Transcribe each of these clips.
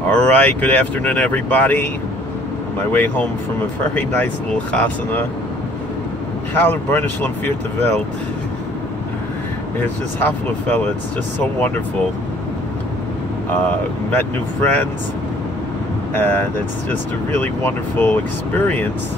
All right, good afternoon, everybody. On my way home from a very nice little chasana. How Bernishlam Vierte Welt. It's just Haflafella. It's just so wonderful. Uh, met new friends, and it's just a really wonderful experience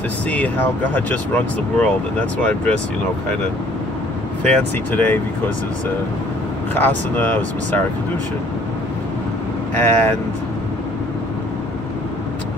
to see how God just runs the world. And that's why I'm just, you know, kind of fancy today because it's a chasana, it was Mesader Kiddushin and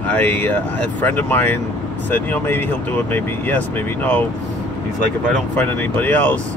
I uh, a friend of mine said, you know, maybe he'll do it, maybe yes, maybe no. He's like, if I don't find anybody else,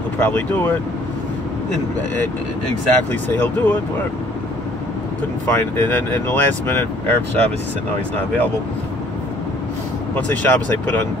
he'll probably do it. Didn't uh, exactly say he'll do it, but couldn't find. And then in the last minute, Erev Shabbos, he said, no, he's not available. Once I Shabbos, I put on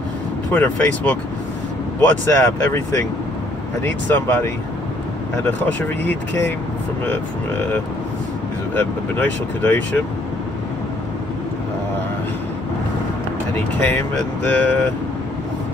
Twitter, Facebook, WhatsApp, everything. I need somebody. And a Choshev Yid came from a from a a Kedoshim. Uh, and he came and uh,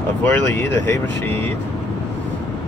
Avoy Yid, a Hamashid,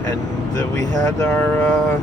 and uh, we had our uh,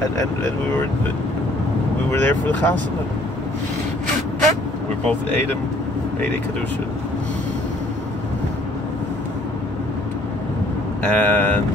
and, and, and we were we were there for the chasana. We're both Adam, Ede Kedushin. And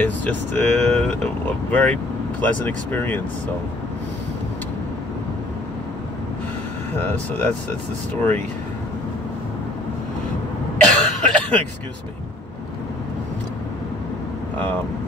it's just a, a very pleasant experience. So, uh, so that's that's the story. Excuse me. Um,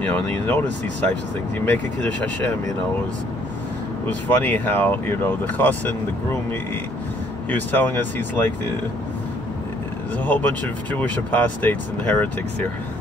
you know, and you notice these types of things. You make a kiddush Hashem. You know, it was it was funny how you know the chassan, the groom, he, he was telling us he's like the, there's a whole bunch of Jewish apostates and heretics here.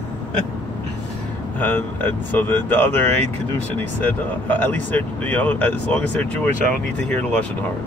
And, and so the, the other Eid Kedushin, he said, uh, at least they're, you know, as long as they're Jewish, I don't need to hear the Lashon Hara.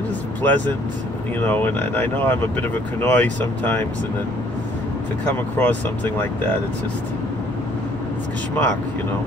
It's just pleasant, you know, and, and I know I'm a bit of a kanoi sometimes, and then to come across something like that, it's just, it's geschmack, you know.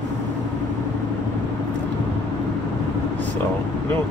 So, no.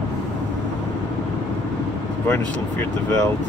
Barnishel Vierte Welt.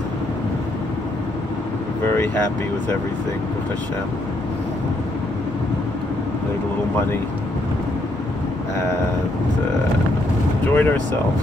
Very happy with everything, with Hashem little money, and uh, enjoyed ourselves.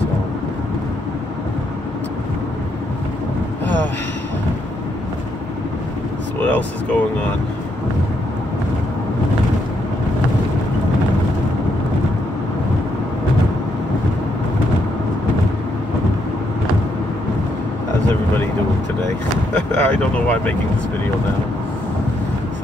So, uh, so what else is going on? How's everybody doing today? I don't know why I'm making this video now.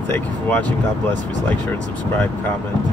Thank you for watching. God bless. Please like, share, and subscribe, comment.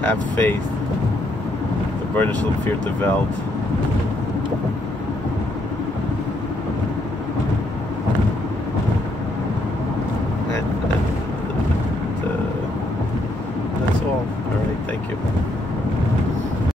Have faith. The Bernishlam Vierte Welt. And, and uh, that's all. All right. Thank you.